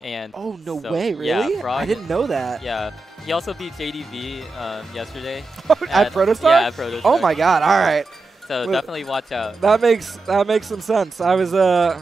And Oh, no so- way, really? Yeah, Frawg. I didn't know that. Yeah, he also beat JDV um, yesterday. at Protostar? Yeah, at Protostar. Oh my god, all right. So Well- definitely watch out. That makes that makes some sense. I was uh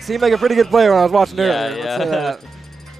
seemed like a pretty good player when I was watching Yeah, earlier. Yeah.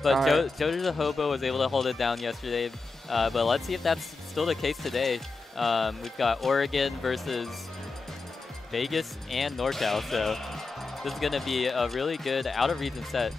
But All Joe, right. Jojo the Hobo was able to hold it down yesterday. Uh, but let's see if that's still the case today. Um, we've got Oregon versus Vegas and NorCal. So this is going to be a really good out-of-region set.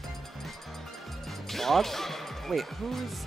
Frawg? Wait, who's is,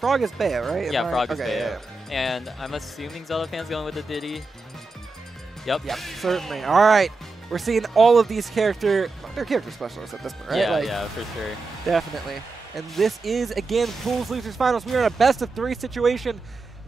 Frawg is Bea, right? Am Yeah, I- Frawg is okay, Bea. yeah, And I'm assuming Zelda fans going with the Diddy. Yep. Yep, certainly. All right. We're seeing all of these character they're character specialists at this point, right? Yeah, Like, yeah, for sure. Definitely. And this is, again, Pools Losers Finals. We are in a best of three situation.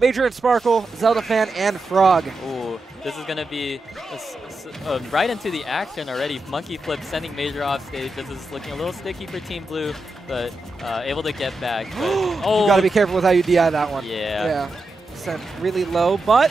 Major and Sparkle, Zelda Fan, and Frawg. Ooh, this is going to be a s- uh, right into the action already. Monkey Flip sending Major off stage. This is looking a little sticky for Team Blue, but uh, able to get back. But, oh, You gotta be careful with how you DI that one. Yeah. Yeah. Sent really low, but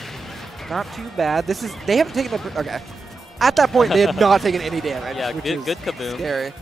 not too bad. This is, they haven't taken the, okay. At that point, they had not taken any damage. Yeah, good, good kaboom. Scary.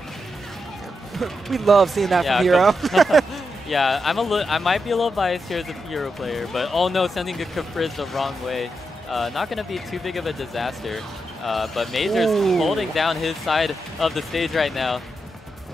we love seeing that Yeah, from Hero. yeah, I'm a li- I might be a little biased here as a hero player, but oh no, sending the Kafrizz the wrong way. Uh, not going to be too big of a disaster. Uh, but Major's Ooh. holding down his side of the stage right now.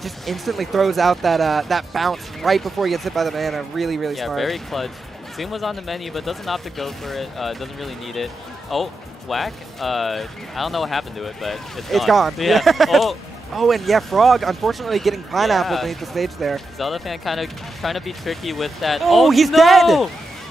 Just instantly throws out that uh, that bounce right before he gets hit by the banana. Really, really Yeah, smart. very clutch. Zoom was on the menu, but doesn't opt to go for it. Uh, doesn't really need it. Oh, whack. Uh, I don't know what happened to it, but it's It's gone. gone. Yeah. oh, Oh, and yeah, Frawg, unfortunately getting pineapple Yeah. beneath the stage there. Zelda fan kind of trying to be tricky with that. Oh, oh, he's no! dead!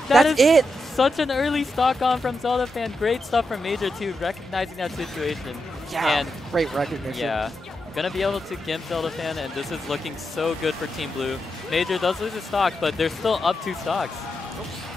That That's is it. Such an early stock on from Zelda fan. Great stuff from Major too, recognizing that situation. Yeah, And great recognition. yeah, gonna be able to gimp Zelda fan, and this is looking so good for Team Blue. Major does lose his stock, but they're still up two stocks.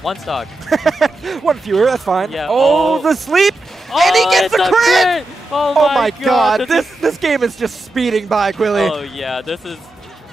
One stock. One fewer, that's fine. Yeah, Oh, oh. the sleep! Oh, and he oh, gets the a crit! Oh, Oh, oh my, my god, this this this game is just speeding by, Quilly. Oh yeah, this is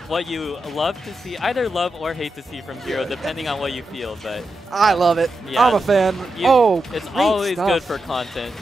what you love to see, either love or hate to see from Hero, Yeah. depending on what you feel. But I love it. Yeah, I'm a fan. you- oh, it's always stuff. good for content.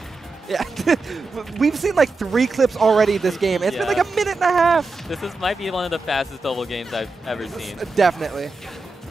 Yeah, we've seen like three clips already this game. It's been like a minute and a half. This is might be one of the fastest double games I've ever seen. Definitely.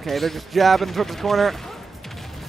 Okay, they're just jabbing towards the corner.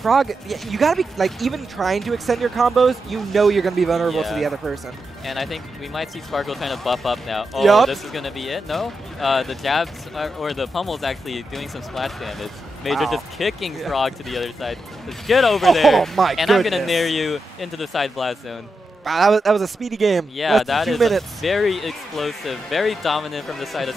Frawg, you gotta be like even trying to extend your combos. You know you're gonna be vulnerable to the other person. And I think we might see Sparkle kind of buff up now. Oh, Yup. this is going to be it? No? Uh, the jabs, are, or the pummel's actually doing some splash damage. Major Wow. just kicking Yeah. Frawg to the other side. Just get over Oh there. my And I'm going to goodness. nair you into the side blast zone. Wow, that was that was a speedy game. Yeah, Less that two minutes. very explosive, very dominant from the side of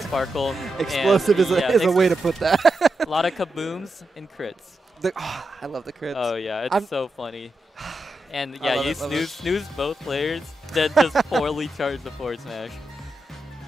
Sparkle. and Explosive is a yeah, is a way to put that. A lot of kabooms and crits. The- oh, I love the crits. Oh yeah, it's I'm- so funny. And yeah, you it, snooze, snooze both players, then just poorly charge the forward smash.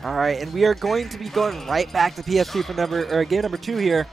All right, and we are going to be going right back to PS2 for number or game number two here.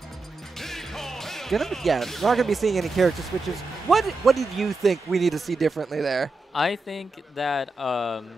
Gonna yeah, not gonna be seeing any character switches. What what did you think we need to see differently there? I think that um,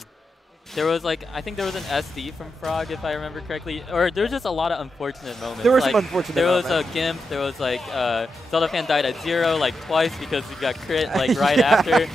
there was like I think there was an SD from Frawg if I remember correctly, or there's just a lot of unfortunate moments. There were like, some unfortunate There was moments. a gimp. There was like uh, Zelda fan died at zero like twice because he got crit like right Yeah. after.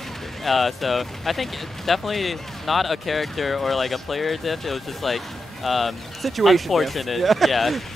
Uh, so I think it's definitely not a character or like a player diff. It was just like um, Situation. unfortunate. Yeah. yeah.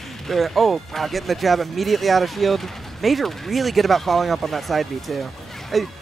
Oh, wow, getting the jab immediately out of shield. Major really good about following up on that side B too.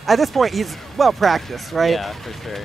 At this point, he's well practiced, right? Yeah, for sure.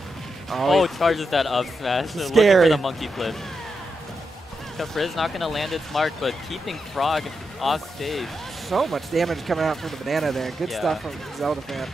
Oh, Oh, charges that up smash. Looking Scary. for the monkey flip. Kafrizz not going to land its mark, but keeping Frawg off stage. so much damage coming out from the banana there. Good Yeah. stuff from Zelda fan.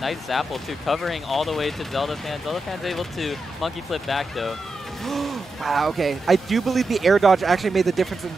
Nice Zapple too, covering all the way to Zelda fan. Zelda fan's able to monkey flip back though. Wow, okay. I do believe the air dodge actually made the difference in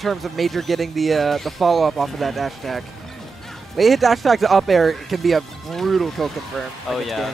terms of Major getting the uh, the follow up off of that dash attack. Late hit dash attack to up air it can be a brutal kill confirm. Oh, yeah.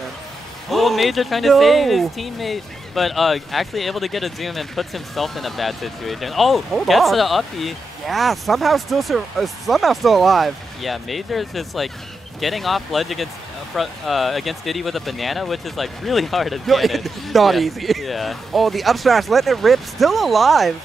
Oh, Major trying to No. save his teammate, but uh, actually able to get a zoom and puts himself in a bad situation. Oh, Hold gets on. the uppy. Yeah, somehow still uh, somehow still alive. Yeah, Major is just like getting off ledge against uh, uh, against Diddy with a banana, which is like really hard as No, not Yeah, easy. Yeah. Oh, the up smash letting it rip, still alive.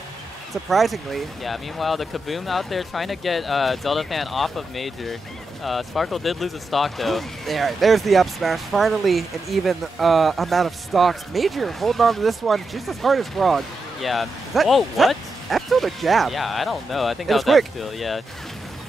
Surprisingly. Yeah, meanwhile, the Kaboom out there trying to get uh, Zelda fan off of Major. Uh, Sparkle did lose a stock, though. There, there's the up smash. Finally, an even uh, amount of stocks. Major holding on to this one just as hard as Frawg. Yeah. oh, is that what? F tilde jab. Yeah, I don't know. I think It that was was quick. still, yeah.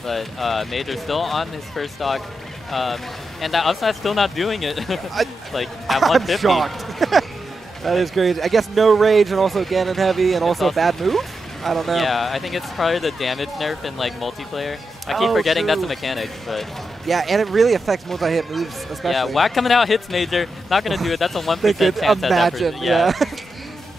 But uh, Major still on his first stock. Um, and that up smash still not doing it. Like at I'm 150. shocked. that is crazy. I guess no rage and also Ganon heavy and also a also- bad move? I don't know. Yeah, I think it's probably the damage nerf in like multiplayer. I keep Oh, forgetting that's a mechanic, but Yeah, and it really affects multi-hit moves, especially. yeah, whack coming out hits Major. Not gonna do it. That's a one percent chance at that imagine. Yeah.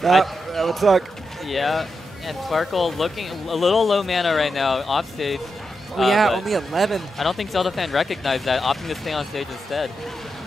that, that would suck. Yeah, and Sparkle looking a little low mana right now off stage. Oh Uh, yeah, only 11. I don't think Zelda fan recognized that, opting to stay on stage instead.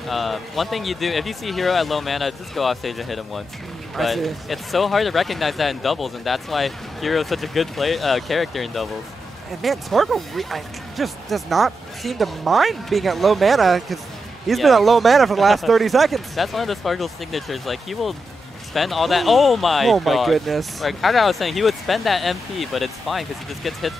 Um, one thing you do, if you see Hero at low mana, just go off stage and hit him once. But it's so hard to recognize that in doubles, and that's why Hero is such a good play uh, character in doubles. And man, I, just does not seem to mind being at low mana because he's been at low mana for the last 30 seconds. That's one of the Sparkle signatures. Like he will spend all that. Oh my oh my god. goodness. Like I was saying, he would spend that MP, but it's fine because he just gets hits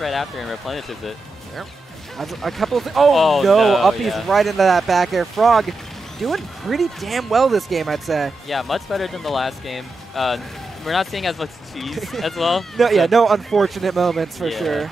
right after and replenishes it. That's a couple of oh, Oh, no, no, up he's yeah. right into that back air. Frawg doing pretty damn well this game, I'd say. Yeah, much better than the last game. Uh, we're not seeing as much cheese as well. No, yeah, no unfortunate moments for Yeah. sure.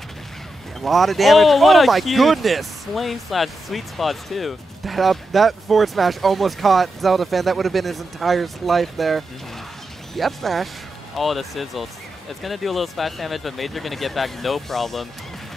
A lot of damage. Oh, what a my goodness. Flame slash sweet spots too. That, up, that forward smash almost caught Zelda fan. That would have been his entire life there. The up smash. Oh, the sizzles. It's gonna do a little splash damage, but Major gonna get back no problem.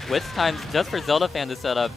Which times just for Zelda fan to set up.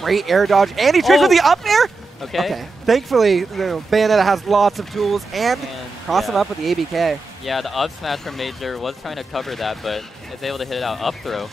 Great air dodge. And he trades Oh. with the up air. Okay. Thankfully, you know, Bayonetta has lots of tools and, And, cross him up with the ABK. Yeah, the up smash from Major was trying to cover that, but is able to hit it out up throw.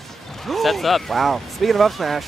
Sets up. Wow. Speaking of up smash,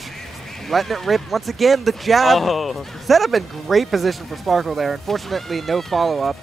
letting it rip once again. The jab Oh. set up in great position for Sparkle there. Unfortunately, no follow up.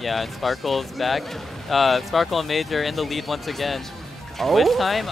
Yeah, and Sparkle's back. Uh, Sparkle and Major in the lead once again. Oh, Which time?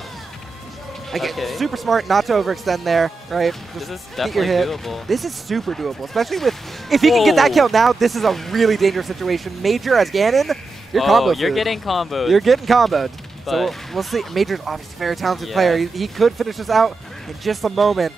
Okay, okay. super smart not to overextend there, right? This is definitely doable. This is super doable, especially with if he can get that kill now. This is a really dangerous situation. Major as Ganon, you're oh, combo. you're food. getting comboed. You're getting comboed. so we'll, we'll see. Major's obviously a very talented Yeah. player. He, he could finish this out in just a moment.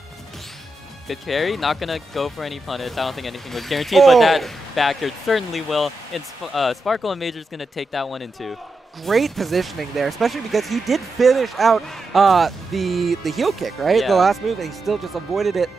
Good carry, not gonna go for any punish. I don't think anything was guaranteed, Oh. but that backer certainly will. And uh, Sparkle and Major's gonna take that one in two. Great positioning there, especially because he did finish out uh, the the heel kick, right? Yeah. The last move, and he still just avoided it.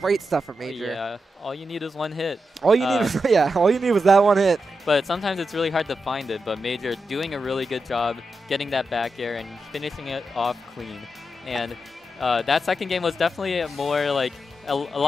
Great stuff from Major. Yeah, all you need is one hit. All you need Uh, was yeah, all you need was that one hit. But sometimes it's really hard to find it. But Major doing a really good job getting that back air and finishing it off clean. And uh, that second game was definitely a more like a, a lot.